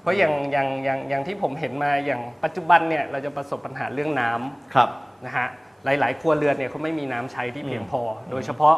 เพราะอย่างอย่างอย่างอย่างที่ผมเห็นมาอย่างปัจจุบันเนี่ยเราจะประสบปัญหาเรื่องน้ำครับ นะฮะหลาย ๆ ครัวเรือนเนี่ยเขาไม่มีน้ำใช้ที่เพียงอืมพอ โดยเฉพาะ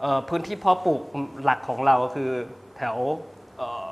เอ่อพื้นที่เพาะปลูกหลักของเราก็คือแถวเอ่อ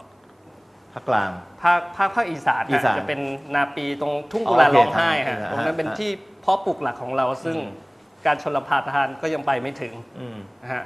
ภาคกลาง ภาคภาคภาคอีสานอีสานฮะจะเป็นนาปีตรงทุ่งอ๋อกุลาโอเคร้องไห้ครัฮะบตรงนั้นเป็นฮะที่เพาะปลูกหลักของเราซึ่งอืม การชลประทานก็ยังไปไม่ถึง อืม นะฮะ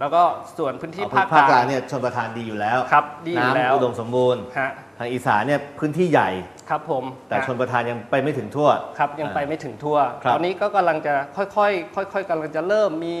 แล้วก็ส่วนพื้นที่เอาภาคภาคกกลาลางงเนี่ยชนประทานดีอยู่แล้วครับดีอยู่แล้วน้ำอุดมสมบูรณ์ฮะทางอีสานเนี่ยพื้นที่ใหญ่ครับผมแต่ฮะชนประทานยังไปไม่ถึงทั่วครับยังไปไม่ถึงทั่วครับตอนนี้ก็กำลังจะค่อยๆ ค่อย ๆกำลังจะเริ่มมี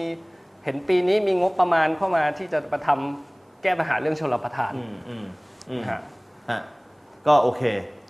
เห็นปีนี้มีงบประมาณเข้ามาที่จะมาทำแก้ปัญหาเรื่องชลประทานอืมอืมอืมฮะฮะก็โอเค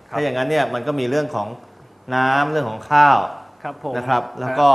ครับถ้าอย่างนั้นเนี่ยมันก็มีเรื่องของน้ำเรื่องของข้าวครับผมนะครับ แล้วก็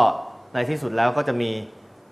ในที่สุดแล้วก็จะมี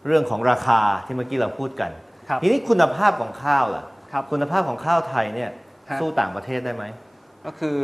เรื่องของราคาที่เมื่อกี้เราพูดกัน ครับทีนี้คุณภาพของข้าวล่ะครับคุณภาพของข้าวไทยเนี่ยฮะ สู้ต่างประเทศได้ไหมก็คือ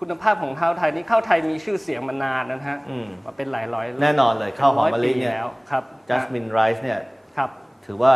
คุณภาพของข้าวไทยนี่ข้าวไทยมีชื่อเสียงมานานนะฮะอืม มาเป็นหลายร้อยแน่นอนเลยข้าวหอมมะลิป็เนี่ยแล้วครับจัสมินไรซ์เนี่ยครับถือว่า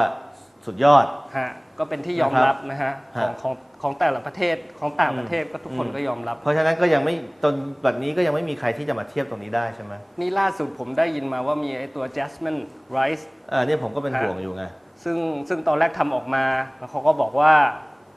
สุดยอด ฮะก็เป็นที่ยอมรับนะฮะขฮะ องของ ของแต่ละประเทศของต่างอืมประเทศก็ทุกคนอืมก็ยอมรับ เพราะฉะนั้นก็ยังไม่จนแบบนี้ก็ยังไม่มีใครที่จะมาเทียบตรงนี้ได้ใช่ไหมนี่ล่าสุดผมได้ยินมาว่ามีไอตัว jasmine rice อ่าเนี่ยผมก็เป็นฮะห่วงอยู่ไงซึ่งซึ่งตอนแรกทำออกมาแล้วเขาก็บอกว่า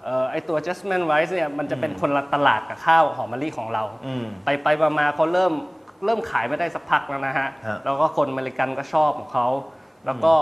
เอ่อไอตัว jasmine rice เนี่ยมันจะเป็นคนละตลาดกับข้าวหอมมะลิของเราอืมไปไปมามาเขาเริ่มเริ่มขายไม่ได้สักพักแล้วนะฮะฮะ แล้วก็คนอเมริกันก็ชอบของเขา แล้วก็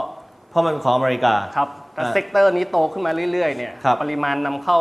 เพราะมันของอเมริกา ครับแต่ฮะเซกเตอร์นี้โตขึ้นมาเรื่อยๆเนี่ยครับปริมาณนำเข้า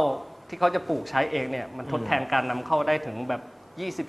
ที่เขาจะปลูกใช้เองเนี่ยมันทดแทนการนำเข้าได้ถึงแบบ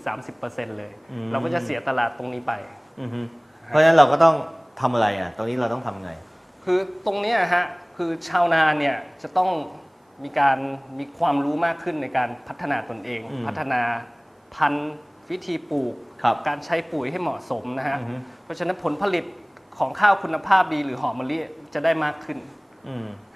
20-30%เลย อืม เราก็จะเสียตลาดตรงนี้ไป อือฮึเพราะฉะนั้นเราก็ต้องทำอะไรอะ ตรงนี้เราต้องทำไง คือตรงเนี้ยฮะคือชาวนาเนี่ยจะต้องมีการมีความรู้มากขึ้นในการพัฒนาตนเอง อืมพัฒนาพันธุ์วิธีปลูก ครับการใช้ปุ๋ยให้เหมาะสมนะฮะอือฮึ เพราะฉะนั้นผลผลิตของข้าวคุณภาพดีหรือหอมมะลิจะได้มากขึ้นอืม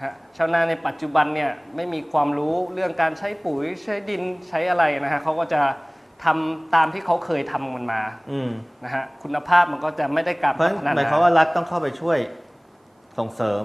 ฮะชาวนาในปัจจุบันเนี่ยไม่มีความรู้เรื่องการใช้ปุ๋ยใช้ดินใช้อะไรนะฮะเขาก็จะทำตามที่เขาเคยทำมันมาอืมนะฮะคุณภาพมันก็จะไม่ได้การเพราะพัฉะฒนั้นนาหมายความว่ารัฐต้องเข้าไปช่วยส่งเสริม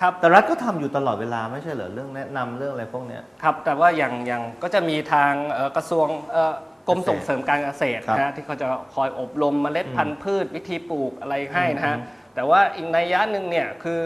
ครับแต่รัฐก็ทำอยู่ตลอดเวลาไม่ใช่เหรอเรื่องแนะนำเรื่องอะไรพวกเนี้ยครับแต่ว่าอย่างอย่างก็จะมีทางเอ่อกระทรวงเอ่อกรมส่งเสริมการเกษตรครับนะฮะที่เขาจะคอยอบรมเมล็ดพันธุ์พืช วิธีปลูกอะไรให้นะฮะอืมแต่ว่าอีกนัยยะหนึ่งเนี่ยคือ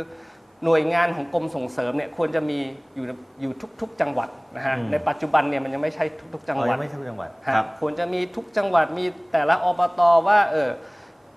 หน่วยงานของกรมส่งเสริมเนี่ยควรจะมีอยู่อยู่ทุก ๆ จังหวัดนะฮะในปัจจุบันเนี่ยมันยังไม่ใช่ทุก ๆ จังอ๋อหวัยัดงไม่ใช่จังหวัดฮะครับควรจะมีทุกจังหวัดมีแต่ละอบตว่าเออ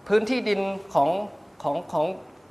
พื้นที่ดินของของของ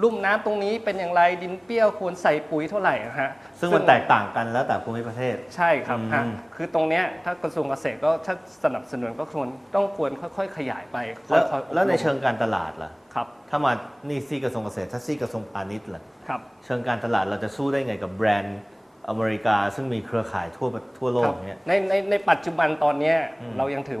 ลุ่มน้ำตรงนี้เป็นอย่างไรดินเปรี้ยวควรใส่ปุ๋ยเท่าไหร่นะฮะ ซึ่งมันแตกต่างกันแล้วแต่ภูมิประเทศ ใช่ครับอืมฮะคือตรงเนี้ยถ้ากระทรวงเกษตรก็ถ้าสนับสนุนก็ควรต้องควรค่อยๆ ขยายไปค่แล้วอยๆอบรมแล้วในเชิงการตลาดล่ะ ครับถ้ามานี่ซี่กระทรวงเกษตร ถ้าซี่กระทรวงพาณิชย์ล่ะ ครับ เชิงการตลาดเราจะสู้ได้ไงกับแบรนด์อเมริกา ซึ่งมีเครือข่ายทั่วทั่วโลคกรับเนี่ย ในในในปัจจุบันตอนเนี้ยอืมเรายังถือ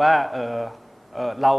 ว่าเออเออเรา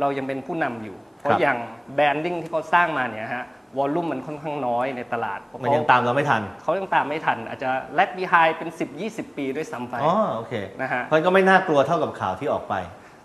เรายังเป็นผู้นำอยู่ เพครัราะบอย่างแบรนดิ้งที่เขาสร้างมาเนี่ยฮะ วอลลุ่มมันค่อนข้างน้อยในตลาดเพราะมันเขายังตามเราไม่ทัน เขายังตามไม่ทัน อาจจะแลกบีไฮเป็น 10 20 ปีด้วยซ้ำไปอ๋อโอเคนะฮะเพราะก็ไม่น่ากลัวเท่ากับข่าวที่ออกไป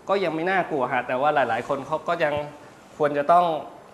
ก็ยังไม่น่ากลัวฮะแต่ว่าหลาย ๆ คนเขาก็ยังควรจะต้อง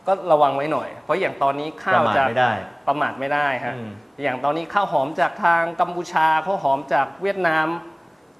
ก็ระวังไว้หน่อย เพราะอย่างตอนนี้ปข้าระวมาทจากไม่ได้ประมาทไม่ได้ฮะอืมอย่างตอนนี้ข้าวหอมจากทางกัมพูชาข้าวหอมจากเวียดนาม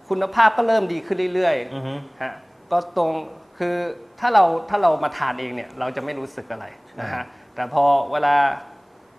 คุณภาพก็เริ่มดีขึ้นเรื่อยอือฮึๆฮะก็ตรงคือถ้าเราถ้าเรามาทานเองเนี่ยเราจะไม่รู้สึกอะไรนะฮะ แต่พอเวลา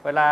เวลา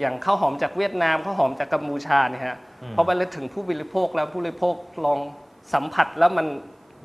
อย่างข้าวหอมจากเวียดนามข้าวหอมจากกัมพูชาเนี่ยฮะพอไปถึงผู้บริโภคแล้วผู้บริโภคลองสัมผัสแล้วมัน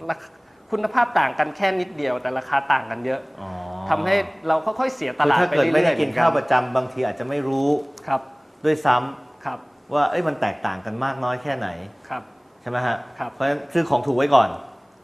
ราคาคุณภาพต่างกันแค่นิดเดียว แต่ราคาต่างกันเยอะอ๋อทำให้เราค่อยๆเสียตคือลาดถ้าไปเกิดเรื่อยๆไม่ได้กินเหมือข้าวประจำบางทีอาจจะไม่รู้ครับ ด้วยซ้ำครับว่าเอ้ยมันแตกต่างกันมากน้อยแค่ไหนครับใช่ไหมฮะครับเพราะฉะนั้นซื้อของถูกไว้ก่อน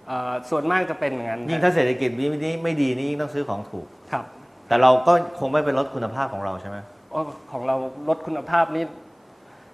เอ่อส่วนมากจะเป็นอย่างนั้นยิ่งถ้าเศรษฐกิจไม่ดีไม่ดีนี่ยิ่งต้องซื้อของถูกครับ แต่เราก็คงไม่ไปลดคุณภาพของเราใช่ไหมอ๋อของเราลดคุณภาพนี่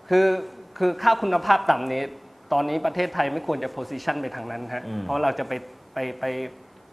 คือคือค่าคุณภาพต่ำนี้ ตอนนี้ประเทศไทยไม่ควรจะโพ i ิชันไปทางนั้นฮะอืมเพราะเราจะไปไปไป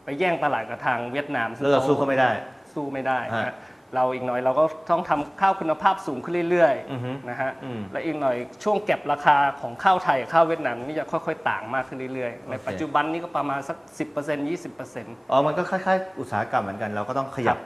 ไปแย่งตลาดกับทางเวียดนามแล้วเราสู้เขาไม่ได้ สู้ไม่ได้ฮะฮะเราอีกหน่อยเราก็ต้องทำข้าวคุณภาพสูงขึ้นเรื่อยอือฮึๆนะฮะอืมและอีกหน่อยช่วงเก็บราคาของข้าวไทยกับข้าวเวียดนามนี่จะค่อยๆ ต่างมากขึ้นเรื่อยๆ ในโอเคปัจจุบันนี้ก็ประมาณสัก 10% 20%อ๋อมันก็คล้ายๆ อุตสาหกรรมเหมือนกันเราก็ต้องขยับ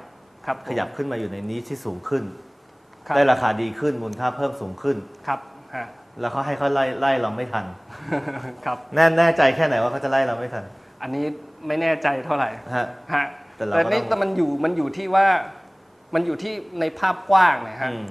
ครับผมขยับขึ้นมาอยู่ในนี้ที่สูงขึ้น ครับได้ราคาดีขึ้นมูลค่าเพิ่มสูงขึ้น ครับฮะ แล้วเขาให้เขาไล่ไล่เราไม่ทัน ครับ แน่แน่ใจแค่ไหนว่าเขาจะไล่เราไม่ทันอันนี้ไม่แน่ใจเท่าไหร่ฮะ ฮะแต่เราแต่ก็นี่ต้อง แต่มันอยู่มันอยู่ที่ว่ามันอยู่ที่ในภาพกว้างนะฮะอืม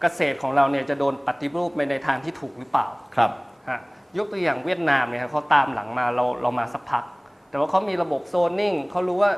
เกษตรของเราเนี่ยจะโดนปฏิรูปไปในทางที่ถูกหรือเปล่า ครับ ฮะยกตัวอย่างเวียดนามเนี่ยครับเขาตามหลังมาเราเรามาสักพัก แต่ว่าเขามีระบบโซนนิ่งเขารู้ว่า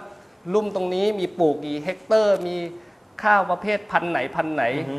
ลุ่มตรงนี้มีปลูกกี่เฮกเตอร์ มีข้าวประเภทพันธุ์ไหนพันธุ์ไหน อือฮึ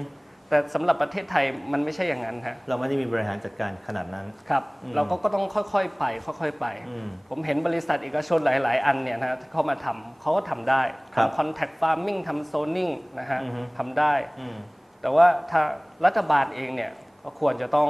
แต่สำหรับประเทศไทยมันไม่ใช่อย่างนั้นฮะเราไม่ได้มีบริหารจัดการขนาดนั้น ครับ อืม เราก็ก็ต้องค่อยๆไป ค่อยๆไป อืม ผมเห็นบริษัทเอกชนหลาย ๆ อันเนี่ยนะเข้ามาทำเขาก็ทำได้ครับทำ contact farming ทำ zoning นะฮะอือฮึ ทำได้ อืม แต่ว่าถ้ารัฐบาลเองเนี่ยก็ควรจะต้อง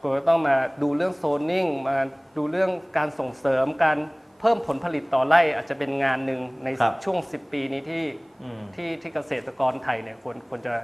ควรจะต้องมาดูเรื่องโซนนิ่งมาดูเรื่องการส่งเสริมการเพิ่มผลผลิตต่อไร่อาจจะเป็นงานหนึ่งในครับช่วง 10 ปีนี้ที่อืมที่ที่เกษตรกรไทยเนี่ยควรควรจะ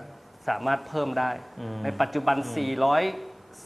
สามารถเพิ่มได้ อืม ในปัจจุบัน 400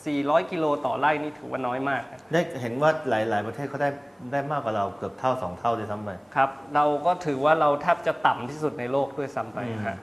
400 กิโลต่อไร่นี่ถือว่าน้อยมากได้เห็นว่าหลาย ๆ ประเทศเขาได้ได้มากกว่าเราเกือบเท่าสองเท่าด้วยซ้ำไป ครับ เราก็ถือว่าเราแทบจะต่ำที่สุดในโลกด้วยซ้ำไปอืม ฮะ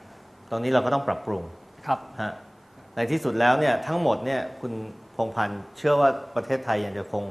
ตรงนี้เราก็ต้องปรับปรุงครับ ฮะในที่สุดแล้วเนี่ยทั้งหมดเนี่ยคุณพงษ์พันธ์เชื่อว่าประเทศไทยยังจะคง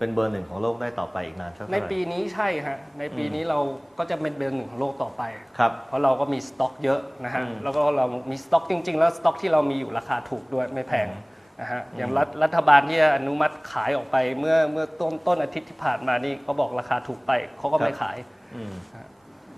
เป็นเบอร์หนึ่งของโลกได้ต่อไปอีกนานสักในเท่าไหร่ปีนี้ใช่ฮะในปีนี้เราก็จะเป็นเบอร์หนึ่งของโลกต่อไป ครับ เพราะเราก็มีสต็อกเยอะนะฮะ อืมแล้วก็เรามีสต็อกจริง ๆ แล้วสต็อกที่เรามีอยู่ราคาถูกด้วยไม่แพงอืมนะฮะ อย่างรัฐรัฐบาลที่อนุมัติขายออกไปเมื่อเมื่อต้นต้นอาทิตย์ที่ผ่านมานี่เขาบอกราคาถูกไปเขาก็ไม่ขาย อืม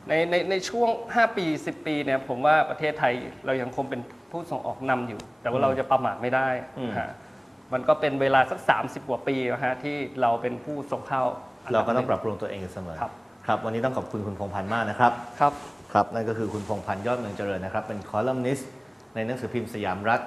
ในในในช่วง 5 ปี 10 ปีเนี่ยผมว่าประเทศไทยเรายังคงเป็นผู้ส่งออกนำอยู่ แต่ว่าเราจะประมาทไม่ได้อืมนะฮะ มันก็เป็นเวลาสัก 30 กว่าปีนะฮะที่เราเป็นผู้ส่งเข้าอันดัเราบก็ต้องหปนึ่รับปรุงตัวเองอยู่เสมอครับครับ วันนี้ต้องขอบคุณคุณพงษ์พันธ์มากนะครับครับ ครับนั่นก็คือคุณพงษ์พันธ์ยอดเมืองเจริญนะครับ เป็นคอลัมนิสต์ในหนังสือพิมพ์สยามรัฐ